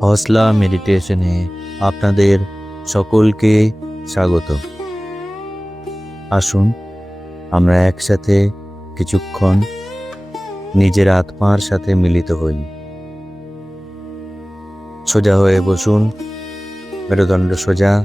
হসলা মেডিটেশনে আপনাদের সকলকে স্বাগত। আসুন, আমরা একসাথে কিছুক্ষণ নিজের আত্মার সাথে মিলিত হই। সোজা হয়ে বসুন, মেরুদণ্ড সোজা।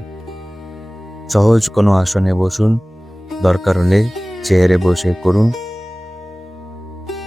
সহজ কোনো আসনে বসুন, দরকার হলে চেয়ারে বসে করুন।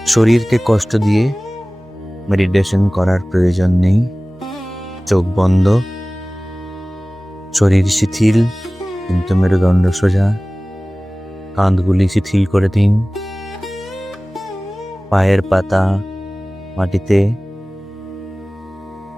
শরীরকে কষ্ট দিয়ে মেডিটেশন করার প্রয়োজন নেই। চোখ বন্ধ। শরীর শিথিল, কিন্তু মেরুদণ্ড সোজা। কাঁধগুলি শিথিল করে দিন। পায়ের পাতা মাটিতে।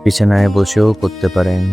বিছানায় বসেও করতে পারেন।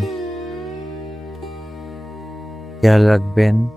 খেয়াল রাখবেন,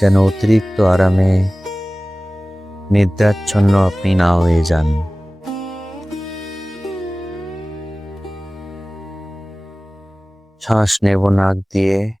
যেন অতিরিক্ত আরামে নিদ্রাচ্ছন্ন আপনি না হয়ে যান। শ্বাস নেব নাক দিয়ে।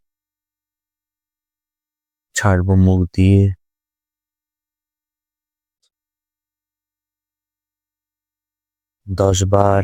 ছাড়বো মুখ দিয়ে। দশ বার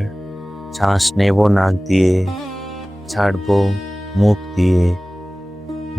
শ্বাস নেব নাক দিয়ে, ছাড়বো মুখ দিয়ে।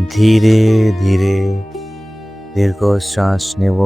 ধীরে ধীরে দীর্ঘ শ্বাস নেব।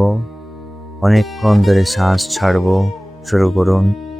অনেকক্ষণ ধরে শ্বাস ছাড়বো। শুরু করুন।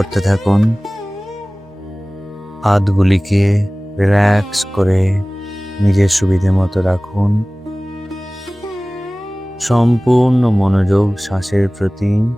করতে থাকুন। হাতগুলিকে রিল্যাক্স করে নিজের সুবিধে মতো রাখুন। সম্পূর্ণ মনোযোগ শ্বাসের প্রতি।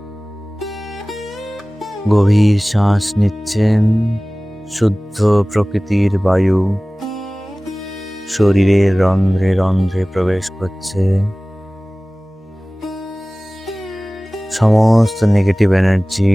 গভীর শ্বাস নিচ্ছেন শুদ্ধ প্রকৃতির বায়ু। শরীরের রন্ধ্রে রন্ধ্রে প্রবেশ করছে। সমস্ত নেগেটিভ এনার্জি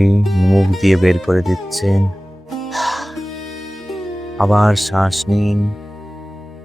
মুখ দিয়ে বের করে দিচ্ছেন। আবার শ্বাস নিন,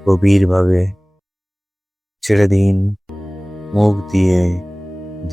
গভীরভাবে ছেড়ে দিন, মুখ দিয়ে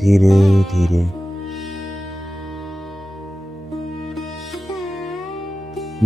ধীরে ধীরে।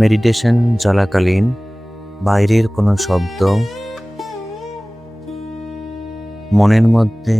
মেডিটেশন চলাকালীন বাইরের কোনো শব্দ মনের মধ্যে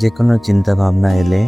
যে কোনো চিন্তা ভাবনা এলে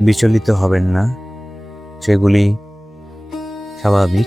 বিচলিত হবেন না। সেগুলি স্বাভাবিক।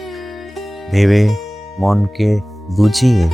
ভেবে মনকে বুঝিয়ে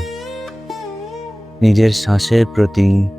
নিজের শ্বাসের প্রতি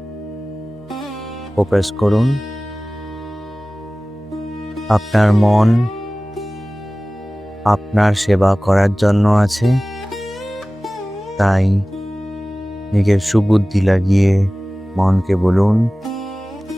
ফোকাস করুন। আপনার মন আপনার সেবা করার জন্য আছে। তাই নিজের সুবুদ্ধি লাগিয়ে মনকে বলুন,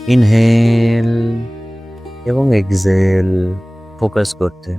ইনহেল। এবং এক্সেল ফোকাস করতে।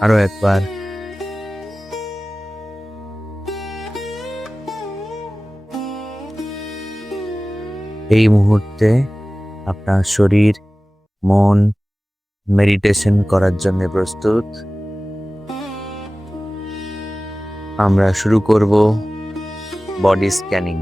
আরও একবার। এই মুহূর্তে আপনার শরীর, মন মেডিটেশন করার জন্য প্রস্তুত। আমরা শুরু করব বডি স্ক্যানিং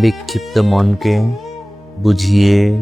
বিক্ষিপ্ত মনকে বুঝিয়ে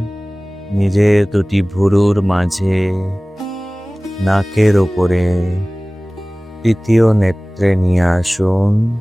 নিজের দুটি ভুরুর মাঝে, নাকের ওপরে তৃতীয় নেত্রে নিয়ে আসুন।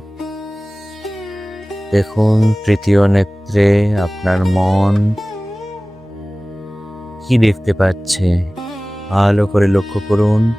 দেখুন তৃতীয় নেত্রে আপনার মন কি দেখতে পাচ্ছে। ভালো করে লক্ষ্য করুন।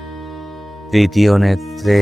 তৃতীয় নেত্রে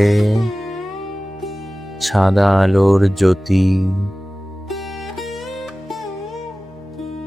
সাদা আলোর জ্যোতি।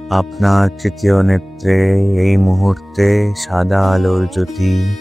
আপনার তৃতীয় নেত্রে এই মুহূর্তে সাদা আলোর জ্যোতি।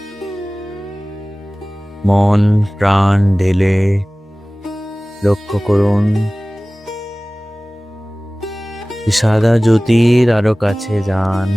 মন, প্রাণ, ঢেলে লক্ষ্য করুন। সাদা জ্যোতির আরও কাছে যান।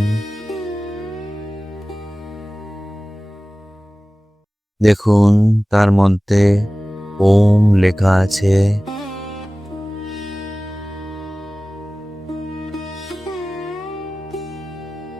দেখুন, তার মধ্যে ওম লেখা আছে।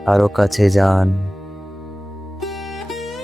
আরও কাছে যান।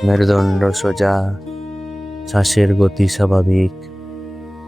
মেরুদণ্ড সোজা, শ্বাসের গতি স্বাভাবিক।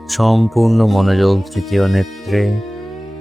সম্পূর্ণ মনোযোগ তৃতীয় নেত্রে,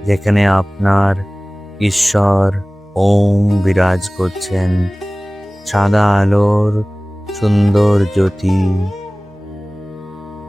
যেখানে আপনার ঈশ্বর ওম বিরাজ করছেন। সাদা আলোর সুন্দর জ্যোতি।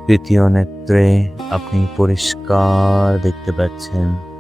তৃতীয় নেত্রে আপনি পরিষ্কার দেখতে পাচ্ছেন।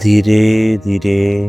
ধীরে ধীরে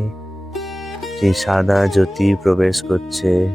সেই সাদা জ্যোতি প্রবেশ করছে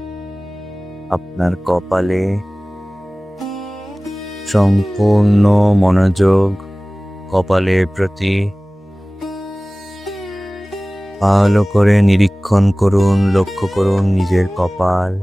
আপনার কপালে, সম্পূর্ণ মনোযোগ কপালের প্রতি। ভালো করে নিরীক্ষণ করুন, লক্ষ্য করুন নিজের কপাল।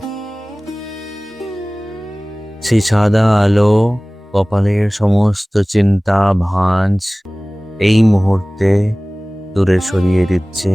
সেই সাদা আলো কপালের সমস্ত চিন্তা, ভাঁজ এই মুহূর্তে দূরে সরিয়ে দিচ্ছে।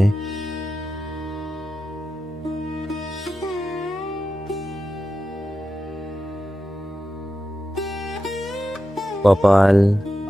কপাল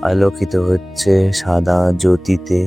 আলোকিত হচ্ছে সাদা জ্যোতিতে।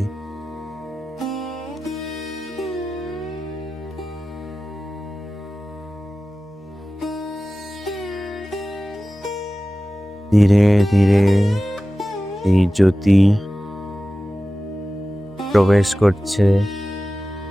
ধীরে ধীরে এই জ্যোতি প্রবেশ করছে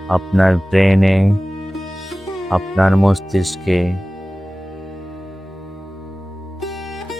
আপনার ব্রেনে, আপনার মস্তিষ্কে।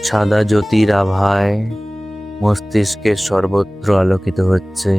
সাদা জ্যোতির আভায় মস্তিষ্কের সর্বত্র আলোকিত হচ্ছে।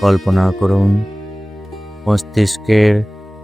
কল্পনা করুন, মস্তিষ্কের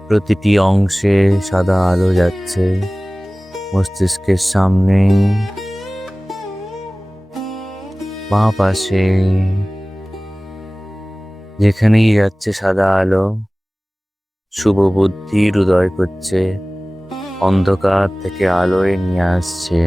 প্রতিটি অংশে সাদা আলো যাচ্ছে। মস্তিষ্কের সামনে, বাঁ পাশে যেখানেই যাচ্ছে সাদা আলো, শুভ বুদ্ধির উদয় করছে, অন্ধকার থেকে আলোয় নিয়ে আসছে।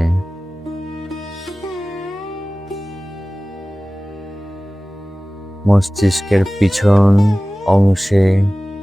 মস্তিষ্কের পিছন অংশে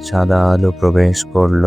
সাদা আলো প্রবেশ করল।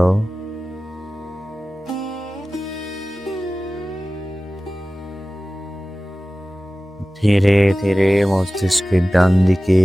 ধীরে ধীরে মস্তিষ্কের ডান দিকে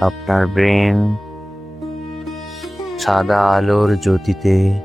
আপনার ব্রেন সাদা আলোর জ্যোতিতে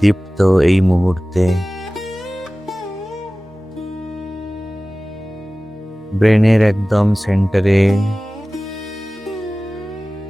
দীপ্ত এই মুহূর্তে। ব্রেনের একদম সেন্টারে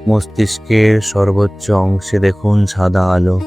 মস্তিষ্কের সর্বোচ্চ অংশে দেখুন সাদা আলো।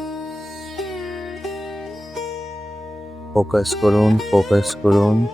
ফোকাস করুন ফোকাস করুন।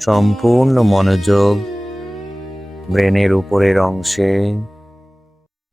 সম্পূর্ণ মনোযোগ ব্রেনের উপরের অংশে।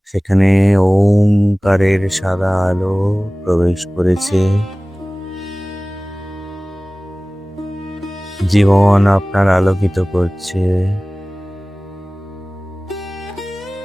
সেখানে ওঙ্কারের সাদা আলো প্রবেশ করেছে। জীবন আপনার আলোকিত করছে।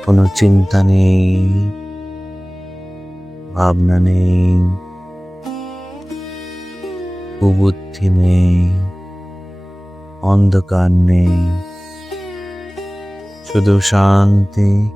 কোনো চিন্তা নেই, ভাবনা নেই, কুবুদ্ধি নেই, অন্ধকার নেই। শুধু শান্তি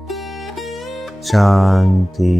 শান্তি,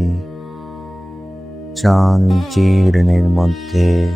শান্তির মধ্যে।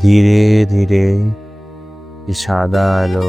ধীরে ধীরে সাদা আলো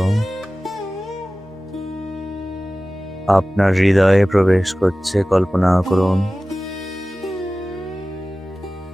আপনার হৃদয়ে প্রবেশ করছে, কল্পনা করুন।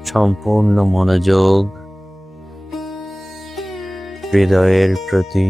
সম্পূর্ণ মনোযোগ হৃদয়ের প্রতি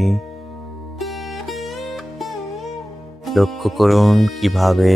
লক্ষ্য করুন কীভাবে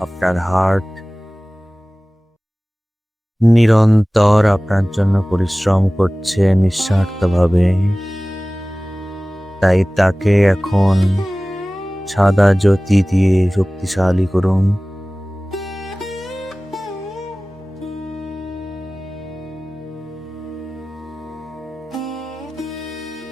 আপনার হার্ট নিরন্তর আপনার জন্য পরিশ্রম করছে নিঃস্বার্থভাবে। তাই তাকে এখন সাদা জ্যোতি দিয়ে শক্তিশালী করুন।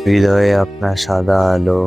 হৃদয়ে আপনার সাদা আলো,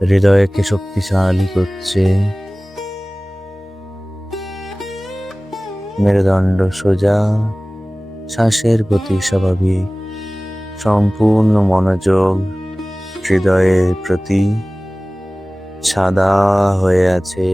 হৃদয়কে শক্তিশালী করছে। মেরুদণ্ড সোজা, শ্বাসের গতি স্বাভাবিক, সম্পূর্ণ মনোযোগ হৃদয়ের প্রতি সাদা হয়ে আছে।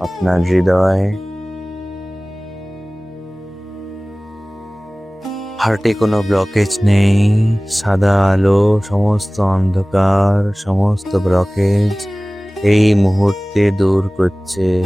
আপনার হৃদয় হার্টে কোনো ব্লকেজ নেই, সাদা আলো, সমস্ত অন্ধকার, সমস্ত ব্লকেজ এই মুহূর্তে দূর করছে।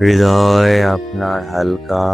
হৃদয় আপনার হালকা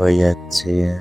হয়ে যাচ্ছে।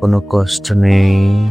কোনো কষ্ট নেই।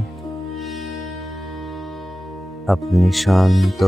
আপনি শান্ত,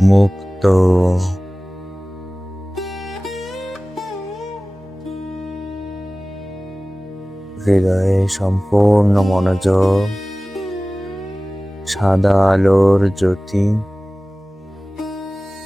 মুক্ত। হৃদয়ে সম্পূর্ণ মনোযোগ, সাদা আলোর জ্যোতি,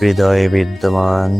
হৃদয়ে বিদ্যমান।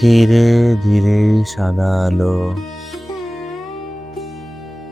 ধীরে ধীরে সাদা আলো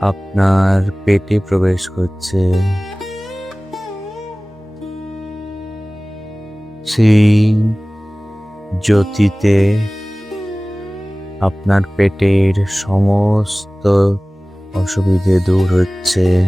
আপনার পেটে প্রবেশ করছে। সেই জ্যোতিতে আপনার পেটের সমস্ত অসুবিধে দূর হচ্ছে।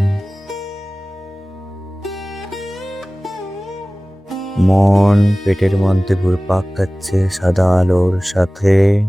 মন পেটের মধ্যে ঘুরপাক খাচ্ছে সাদা আলোর সাথে।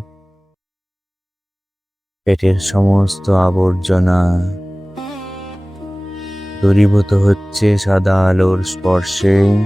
পেটের সমস্ত আবর্জনা দূরীভূত হচ্ছে সাদা আলোর স্পর্শে।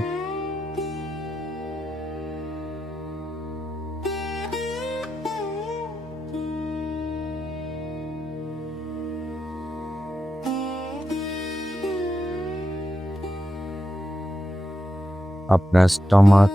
আপনার স্টমাক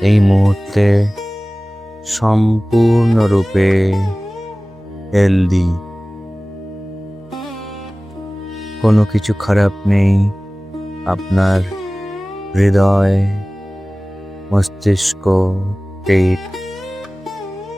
এই মুহূর্তে সম্পূর্ণরূপে হেলদি কোনো কিছু খারাপ নেই, আপনার হৃদয়, মস্তিষ্ক, পেট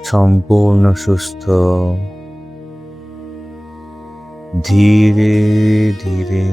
সম্পূর্ণ সুস্থ। ধীরে ধীরে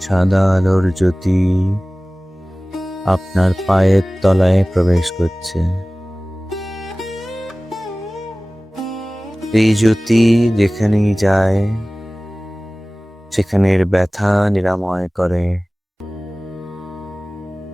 সাদা আলোর জ্যোতি আপনার পায়ের তলায় প্রবেশ করছে। এই জ্যোতি যেখানেই যায়, সেখানের ব্যথা নিরাময় করে।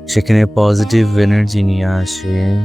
সেখানে পজিটিভ এনার্জি নিয়ে আসে।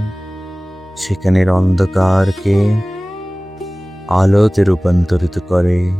সেখানের অন্ধকারকে আলোতে রূপান্তরিত করে।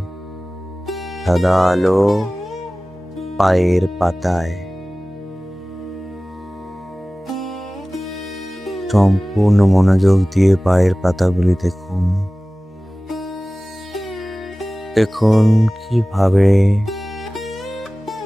সাদা আলো পায়ের পাতায়। সম্পূর্ণ মনোযোগ দিয়ে পায়ের পাতাগুলি দেখুন। দেখুন কীভাবে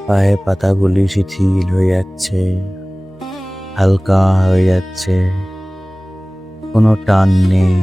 পায়ের পাতাগুলি শিথিল হয়ে যাচ্ছে, হালকা হয়ে যাচ্ছে, কোনো টান নেই,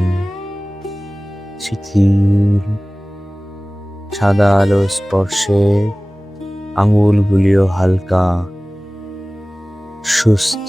শিথিল। সাদা আলো স্পর্শে আঙুলগুলিও হালকা, সুস্থ,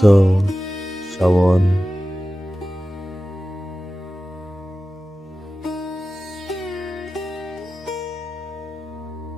সবল।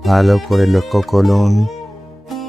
ভালো করে লক্ষ্য করুন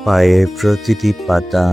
পায়ের প্রতিটি পাতা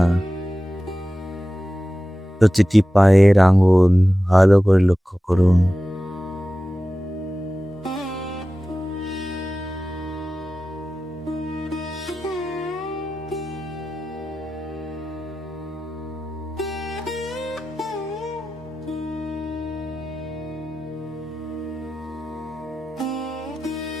প্রতিটি পায়ের আঙুল ভালো করে লক্ষ্য করুন।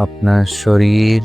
আপনার শরীর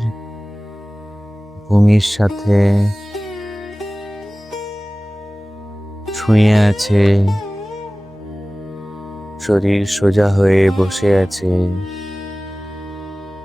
ভূমির সাথে ছুঁয়ে আছে, শরীর সোজা হয়ে বসে আছে,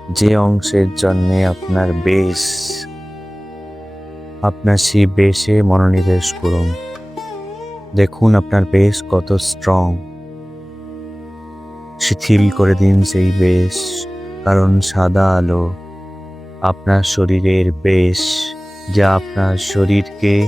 যে অংশের জন্যে আপনার বেশ, আপনার সেই বেশে মনোনিবেশ করুন। দেখুন আপনার বেশ কত স্ট্রং শিথিল করে দিন সেই বেশ। কারণ সাদা আলো আপনার শরীরের বেশ যা আপনার শরীরকে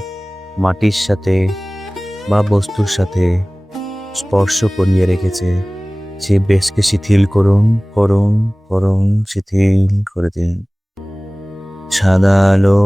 মাটির সাথে বা বস্তুর সাথে স্পর্শ করিয়ে রেখেছে। সে বেশকে শিথিল করুন করুন করুন, শিথিল করে দিন। সাদা আলো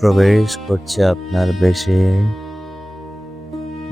প্রবেশ করছে আপনার বেশে।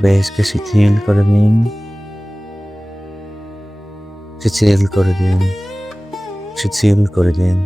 বেশকে শিথিল করে দিন শিথিল করে দিন। একটু চিল করে দিন।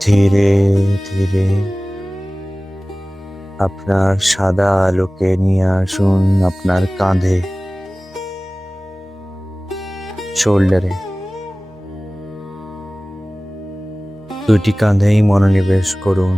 ধীরে ধীরে আপনার সাদা আলোকে নিয়ে আসুন আপনার কাঁধে। শোল্ডারে। দুটি কাঁধেই মনোনিবেশ করুন।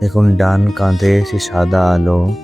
দেখুন, ডান কাঁধে সে সাদা আলো।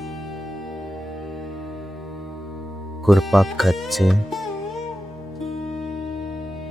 কুরপাক খাচ্ছে।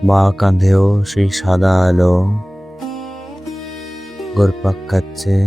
বা কাঁধেও সেই সাদা আলো গোরপাক খাচ্ছে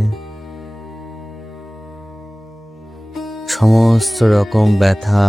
সমস্ত রকম ব্যথা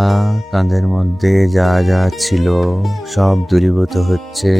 কাঁধের মধ্যে যা যা ছিল সব দূরীভূত হচ্ছে।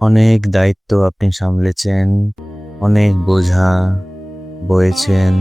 অনেক দায়িত্ব আপনি সামলেছেন, অনেক বোঝা বয়েছেন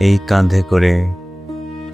এই কাঁধে করে।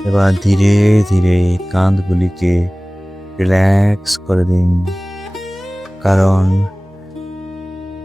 এবার ধীরে ধীরে কাঁধগুলিকে রিল্যাক্স করে দিন। কারণ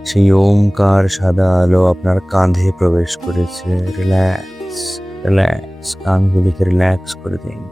সেই ওমকার সাদা আলো আপনার কাঁধে প্রবেশ করেছে। রিল্যাক্স রিল্যাক্স কাঁধগুলিকে রিল্যাক্স করে দিন।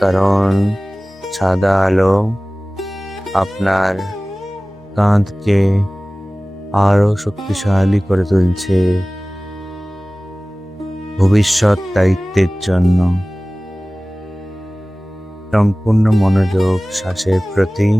কারণ সাদা আলো আপনার কাঁধকে আরও শক্তিশালী করে তুলছে। ভবিষ্যৎ দায়িত্বের জন্য। সম্পূর্ণ মনোযোগ শ্বাসের প্রতি।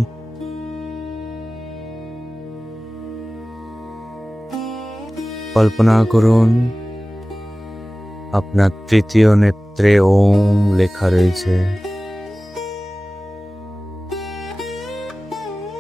কল্পনা করুন, আপনার তৃতীয় নেত্রে ওম লেখা রয়েছে।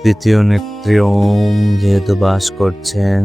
তৃতীয় নেত্রে ওম যেহেতু বাস করছেন,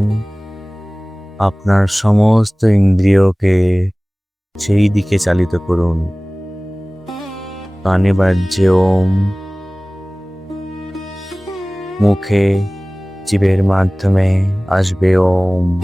আপনার সমস্ত ইন্দ্রিয়কে সেই দিকে চালিত করুন। কানে বাজছে ওম। মুখে জীবের মাধ্যমে আসবে ওম।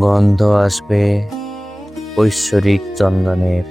গন্ধ আসবে ঐশ্বরিক চন্দনের।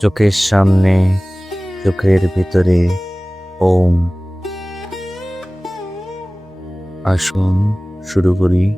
চোখের সামনে, চোখের ভিতরে ওম। আসুন শুরু করি।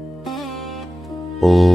ও।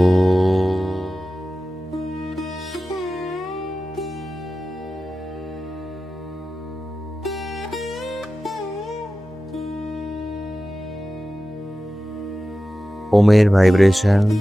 ওমের ভাইব্রেশন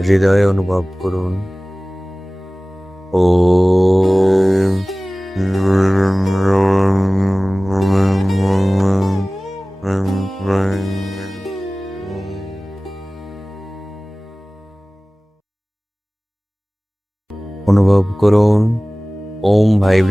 হৃদয়ে অনুভব করুন। ও।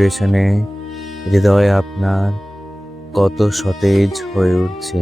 ভাইব্রেশনে হৃদয় আপনার কত সতেজ হয়ে উঠছে।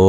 ও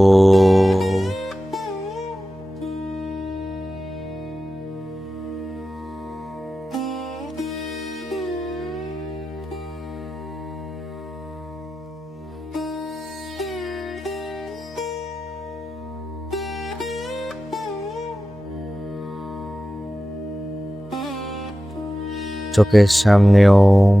চোখের সামনে ওম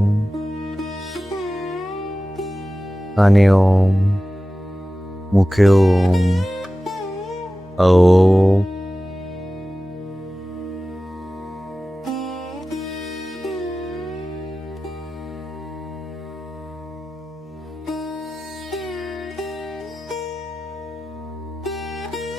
কানে ওম মুখে ওম ও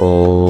ও।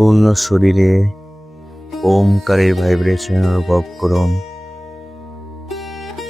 সম্পূর্ণ শরীরে ওমকারের ভাইব্রেশন অনুভব করুন।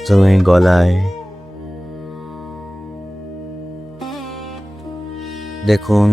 তুমি গলায় দেখুন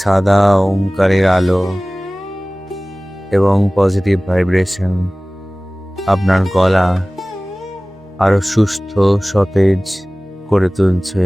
সাদা ওমকারের আলো এবং পজিটিভ ভাইব্রেশন আপনার গলা আরও সুস্থ, সতেজ করে তুলছে।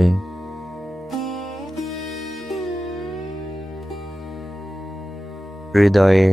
হৃদয়ে।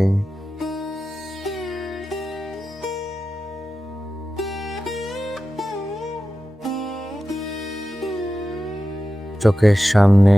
চোখের সামনে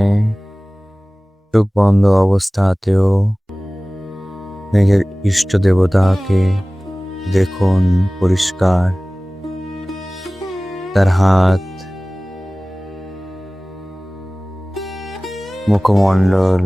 চোখ বন্ধ অবস্থাতেও নিজের ইষ্ট দেবতাকে দেখুন পরিষ্কার। তার হাত মুখমণ্ডল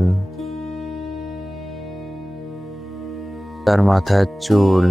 তার মাথার চুল।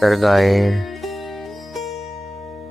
তার গায়ে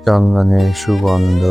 চন্দনের সুগন্ধ।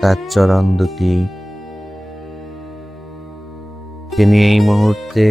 তার চরণ দুটি। তিনি এই মুহূর্তে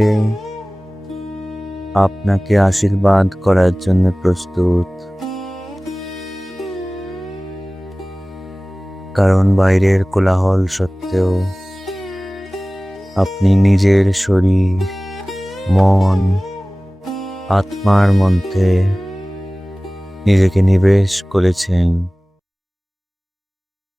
আপনাকে আশীর্বাদ করার জন্য প্রস্তুত। কারণ বাইরের কোলাহল সত্ত্বেও আপনি নিজের শরীর, মন, আত্মার মধ্যে নিজেকে নিবেশ করেছেন।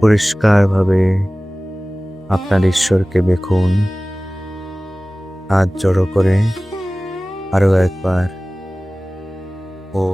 পরিষ্কারভাবে আপনার ঈশ্বরকে দেখুন। হাত জড়ো করে আরও একবার। ও।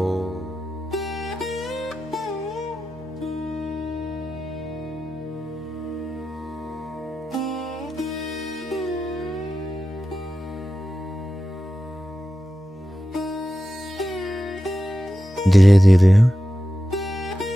ধীরে ধীরে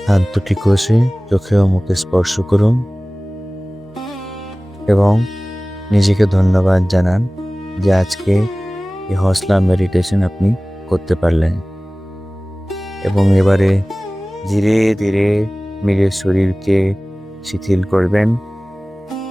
হাত দুটি কষে চোখে ও মুখে স্পর্শ করুন এবং নিজেকে ধন্যবাদ জানান যে আজকে এই হসলা মেডিটেশন আপনি করতে পারলেন। এবং এবারে ধীরে ধীরে নিজের শরীরকে শিথিল করবেন,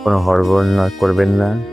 কোনো হড়বড় না, করবেন না।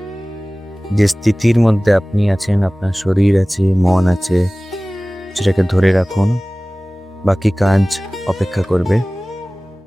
যে স্থিতির মধ্যে আপনি আছেন, আপনার শরীর আছে, মন আছে, সেটাকে ধরে রাখুন। বাকি কাজ অপেক্ষা করবে।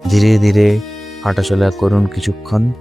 ধীরে ধীরে হাঁটাচলা করুন কিছুক্ষণ।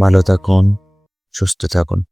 ভালো থাকুন, সুস্থ থাকুন।